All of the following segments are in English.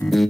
Today,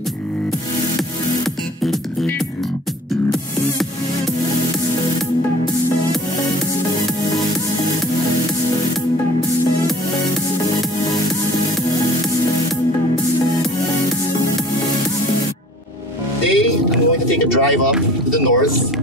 I'm going to take a drive up to the north.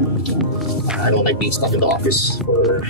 I don't like being stuck in the office for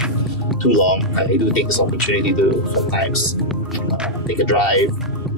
too long. I do take this opportunity to sometimes uh, take a drive,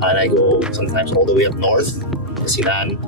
and I go sometimes all the way up north, Sinan,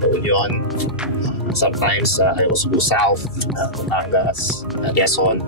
La Union. Sometimes uh, I also go south, uh, Batangas, uh, Quezon.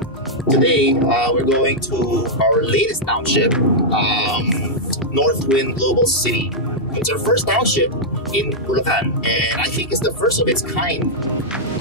Today, uh, we're going to our latest township, um, Northwin Global City. It's our first township in Bulacan, and I think it's the first of its kind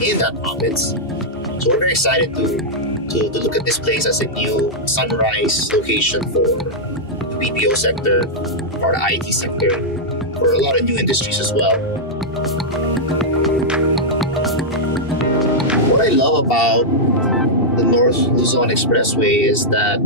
in that province. So we're very excited to, to, to look at this place as a new sunrise location for the BPO sector, for the IT sector, for a lot of new industries as well. What I love about the North Luzon Expressway is that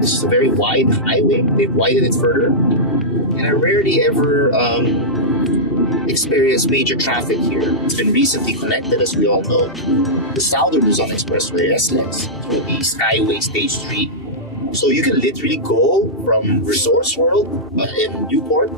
this is a very wide highway. They've widened it further. And I rarely ever um, experience major traffic here. It's been recently connected, as we all know, the Southern Luzon Expressway, SLEX, to the Skyway Stage 3. So you can literally go from Resorts World uh, in Newport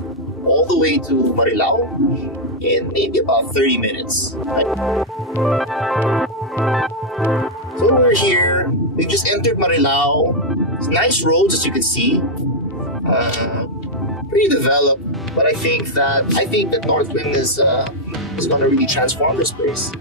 all the way to Marilao in maybe about 30 minutes. So we're here. We've just entered Marilao. It's nice roads, as you can see. Uh, pretty developed, but I think that I think that Northwin is uh, is going to really transform this place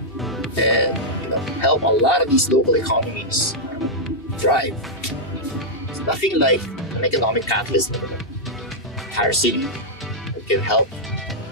and you know, help a lot of these local economies thrive. It's nothing like an economic catalyst in entire city can help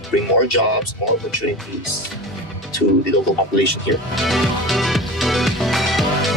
bring more jobs, more opportunities to the local population here.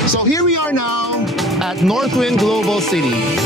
So here we are now at Northwin Global City.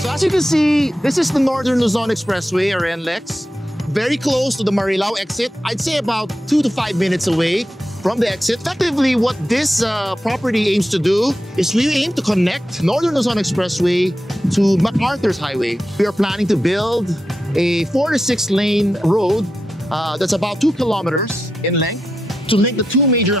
So as you can see, this is the Northern Luzon Expressway or NLEX. Very close to the Marilao exit. I'd say about two to five minutes away from the exit. Effectively, what this uh, property aims to do is we aim to connect Northern Luzon Expressway to MacArthur's Highway. We are planning to build a four to six lane road uh, that's about two kilometers in length to link the two major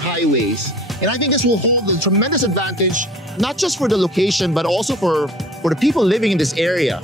highways. And I think this will hold a tremendous advantage, not just for the location, but also for, for the people living in this area.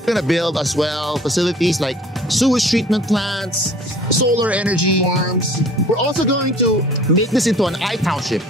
We're gonna build as well facilities like sewage treatment plants, solar energy farms. We're also going to make this into an I-township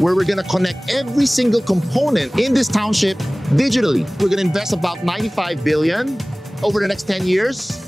where we're gonna connect every single component in this township digitally. We're gonna invest about 95 billion over the next 10 years.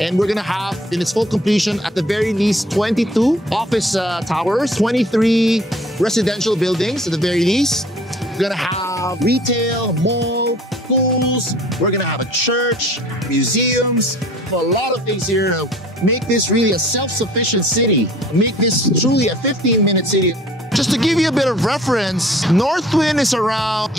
And we're gonna have in its full completion at the very least 22 office uh, towers 23 residential buildings at the very least. We're gonna have retail mall schools we're gonna have a church museums. A lot of things here. To make this really a self-sufficient city. Make this truly a 15 minute city just to give you a bit of reference, Northwin is around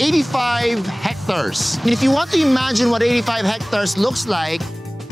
85 hectares. And if you want to imagine what 85 hectares looks like,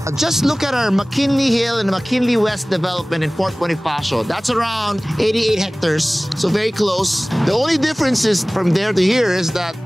uh, just look at our McKinley Hill and McKinley West development in Fort Bonifacio. That's around 88 hectares, so very close. The only difference is from there to here is that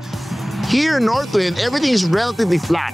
here in Northwin, everything is relatively flat,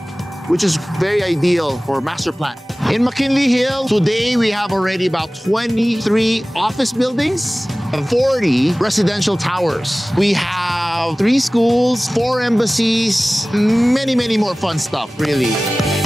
which is very ideal for master plan. In McKinley Hill, today we have already about 23 office buildings, 40 residential towers. We have three schools, four embassies, many, many more fun stuff, really.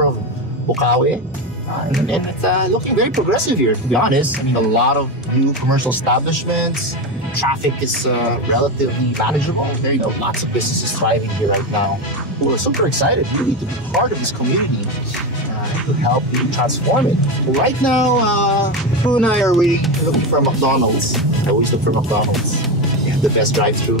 Bocaue. Uh, and, it's uh, looking very progressive here, to be honest. I mean, a lot of new commercial establishments. Traffic is uh, relatively manageable. There you know, lots of businesses thriving here right now. We're super excited, really, to be part of this community uh, to help really transform it. Right now, uh, Pooh and I are really looking for McDonald's. I always look for McDonald's. They have the best drive-through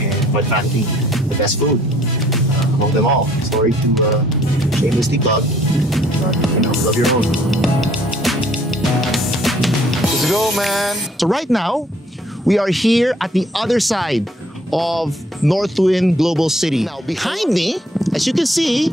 and, quite frankly, the best food. Them all. Sorry to uh, shamelessly plug, but you know, love your own. Let's go, man. So right now, we are here at the other side of Northwin Global City. Now, behind me, as you can see,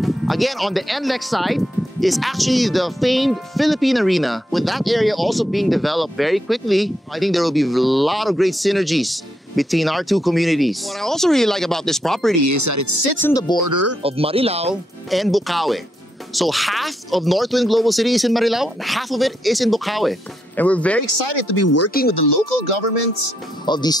again on the NLEX side, is actually the famed Philippine Arena. With that area also being developed very quickly, I think there will be a lot of great synergies between our two communities. What I also really like about this property is that it sits in the border of Marilao and Bocaue. So half of Northwin Global City is in Marilao, and half of it is in Bocaue. And we're very excited to be working with the local governments of these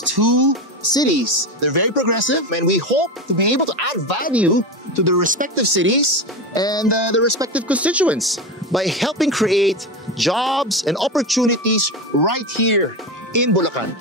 two cities. They're very progressive, and we hope to be able to add value to the respective cities and uh, the respective constituents by helping create jobs and opportunities right here in Bulacan.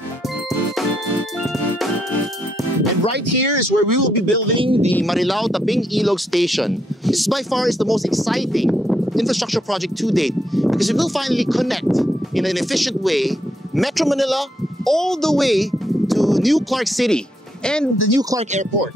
And right here is where we will be building the Marilao Tabing Ilog Station. This by far is the most exciting infrastructure project to date because it will finally connect in an efficient way Metro Manila all the way to New Clark City and the New Clark Airport.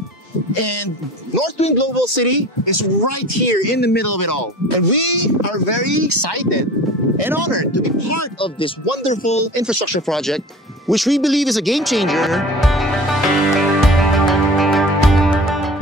And Northwin Global City is right here in the middle of it all. And we are very excited and honored to be part of this wonderful infrastructure project, which we believe is a game changer.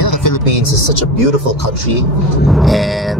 Yeah, the Philippines is such a beautiful country and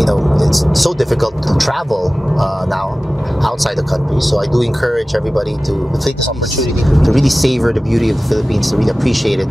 you know it's so difficult to travel uh, now outside the country. So I do encourage everybody to take this opportunity to really savor the beauty of the Philippines to really appreciate it.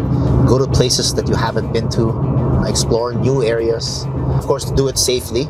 Go to places that you haven't been to explore new areas of course to do it safely.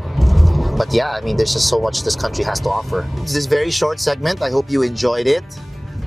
But yeah I mean there's just so much this country has to offer. This very short segment. I hope you enjoyed it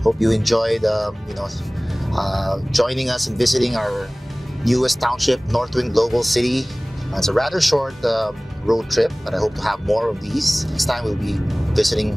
hope you enjoyed um, you know uh, joining us and visiting our newest township, Northwin Global City. Uh, it's a rather short um, road trip, but I hope to have more of these. Next time we'll be visiting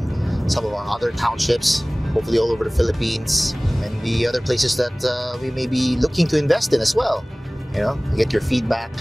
some of our other townships, hopefully all over the Philippines, and the other places that uh, we may be looking to invest in as well. You know, get your feedback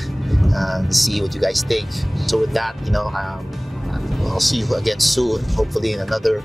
and see what you guys think. So with that, you know, um, I'll see you again soon, hopefully in another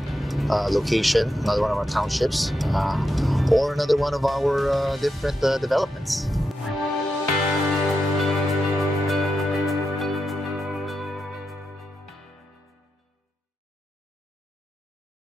uh, location, another one of our townships, uh, or another one of our uh, different uh, developments.